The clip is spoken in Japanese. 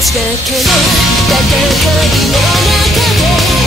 命がけの戦いの中で